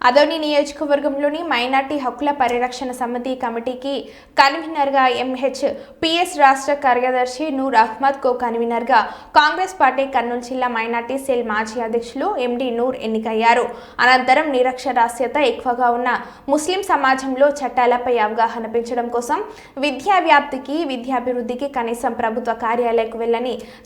అదోని నియోజకవర్గంలోని మైనార్టీ హక్కుల పరిరక్షణ సమితి కమిటీకి కన్వీనర్గా ఎంహెచ్ పిఎస్ రాష్ట్ర కార్యదర్శి నూర్ అహ్మద్ కో కన్వీనర్గా కాంగ్రెస్ పార్టీ కర్నూలు జిల్లా మైనార్టీ సెల్ మాజీ అధ్యక్షులు ఎండి నూర్ ఎన్నికయ్యారు. అనంతరం నిరక్షరాస్యత ఎక్కువగా ఉన్న ముస్లిం సమాజంలో చట్టాలపై అవగాహన పెంచడం కోసం విద్యా వ్యాప్తికి విద్యాభివృద్ధికి కనీసం ప్రభుత్వ కార్యాలయకు వెళ్ళని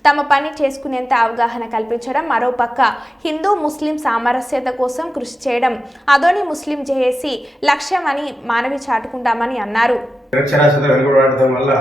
తమ పని చేసుకునేంత అవగాహన కల్పించడం మరోపక్క హిందూ ముస్లిం సామరస్యత కోసం కృషి చేయడం అదోని ముస్లిం జేఏసీ లక్ష్యమని మానవి చాటుకుంటామని అన్నారు. నిరక్షరాస్యత వెనుకబడటం వల్ల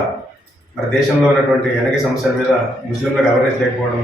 మరి దేశంలో ఉన్నటువంటి వెనక సమస్యల మీద ముస్లింలకు అవేర్నెస్ లేకపోవడం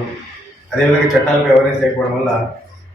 అదేవిధంగా చట్టాలకు అవేర్నెస్ లేకపోవడం వల్ల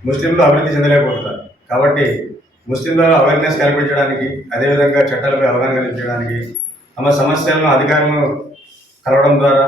ముస్లింలు అభివృద్ధి చెందలేకపోతున్నారు. కాబట్టి ముస్లింలలో అవేర్నెస్ కల్పించడానికి అదేవిధంగా చట్టాలపై అవగాహన కల్పించడానికి తమ సమస్యలను అధికారులను కలవడం ద్వారా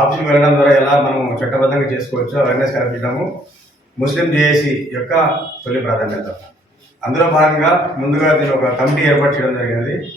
ఆఫీస్కి వెళ్ళడం ద్వారా ఎలా మనం చట్టబద్ధంగా చేసుకోవచ్చు అవేర్నెస్ కల్పించడము ముస్లిం జేఏసీ యొక్క తొలి ప్రాధాన్యత. అందులో భాగంగా ముందుగా దీని ఒక కమిటీ ఏర్పాటు చేయడం జరిగినది.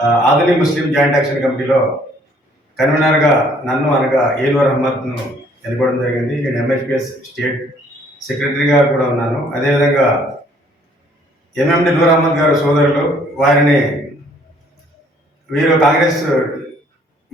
ఆ, ముస్లిం జాయింట్ యాక్షన్ కమిటీలో కన్వీనర్గా నన్ను అనగా ఏలూర్ అహ్మద్ను ఎన్నుకోవడం జరిగింది. నేను ఎంఎస్పిఎస్ స్టేట్ సెక్రటరీగా కూడా ఉన్నాను. అదేవిధంగా ఎంఎండి నూర్ అహ్మద్ గారు సోదరులు వారిని వీరు Congress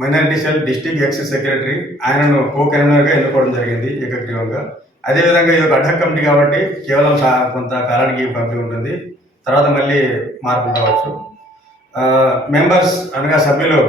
minority cell district ex secretary ఆయనను కో కన్వీనర్గా ఎన్నుకోవడం జరిగింది ఏకగ్రీవంగా. అదేవిధంగా ఇది ఒక అడ్డ కమిటీ కాబట్టి కేవలం కొంత కాలానికి పంపిణీ ఉంటుంది. తర్వాత మళ్ళీ మార్పులు రావచ్చు మెంబర్స్ అనగా సభ్యులు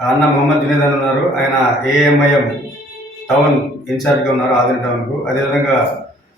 అన్న మొహమ్మద్ జునేద్ అని ఉన్నారు. ఆయన ఏఎంఐఎం టౌన్ ఇన్ఛార్జ్గా ఉన్నారు ఆదిన టౌన్కు. అదేవిధంగా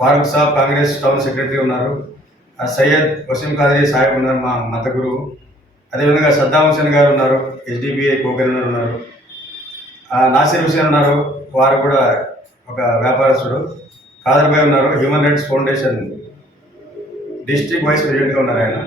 ఫారూక్ సాబ్ కాంగ్రెస్ టౌన్ సెక్రటరీ ఉన్నారు. సయ్యద్ వసీం ఖాదరీ సాహెబ్ ఉన్నారు మా మత గురువు అదేవిధంగా సద్దాం హుసేన్ గారు ఉన్నారు హెచ్డిబిఐ కోకరినర్ ఉన్నారు. నాసిర్ హుసేన్ ఉన్నారు. వారు కూడా ఒక వ్యాపారస్తుడు కాదర్బాయ్ ఉన్నారు human rights foundation district vice ప్రెసిడెంట్గా ఉన్నారు ఆయన.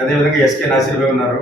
అదేవిధంగా ఎస్కే నాసిర్ భాయ్ ఉన్నారు.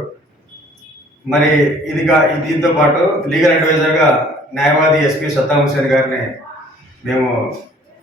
మరి ఇది దీంతో పాటు లీగల్ అడ్వైజర్గా న్యాయవాది ఎస్పీ సత్తాం హుసేన్ గారిని మేము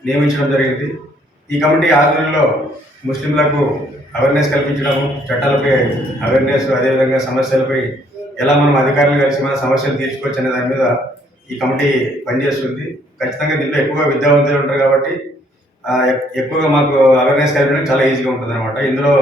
నియమించడం జరిగింది. ఈ కమిటీ ఆధ్వర్యంలో ముస్లింలకు అవేర్నెస్ కల్పించడము చట్టాలపై అవేర్నెస్ అదేవిధంగా సమస్యలపై ఎలా మనం అధికారులు కలిసి మన సమస్యలు తీర్చుకోవచ్చు అనే దాని మీద ఈ కమిటీ పనిచేస్తుంది. ఖచ్చితంగా దీంట్లో ఎక్కువగా విద్యావంతులు ఉంటారు కాబట్టి ఎక్కువగా మాకు అవేర్నెస్ కల్పించడం చాలా ఈజీగా ఉంటుంది అనమాట ఇందులో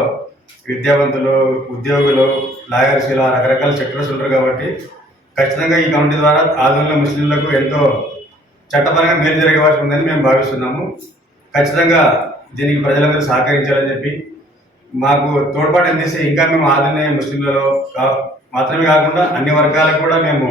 విద్యావంతులు ఉద్యోగులు లాయర్స్ ఇలా రకరకాల సెక్టర్స్ ఉంటారు కాబట్టి ఖచ్చితంగా ఈ కమిటీ ద్వారా ఆందోళన ముస్లింలకు ఎంతో చట్టపరంగా మేలు జరగవలసి ఉందని మేము భావిస్తున్నాము. ఖచ్చితంగా దీనికి ప్రజలందరూ సహకరించాలని చెప్పి మాకు తోడ్పాటు అందిస్తే ఇంకా మేము ఆదరణ ముస్లింలలో కా- మాత్రమే కాకుండా అన్ని వర్గాలకు కూడా మేము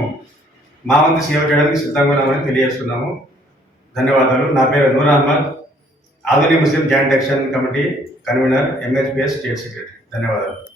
మా వంతు సేవ చేయడానికి సిద్ధంగా ఉన్నామని తెలియజేస్తున్నాము. ధన్యవాదాలు. నా పేరు నూర్ అహ్మద్. ఆధునిక Muslim joint action committee convener MHPS state secretary ధన్యవాదాలు.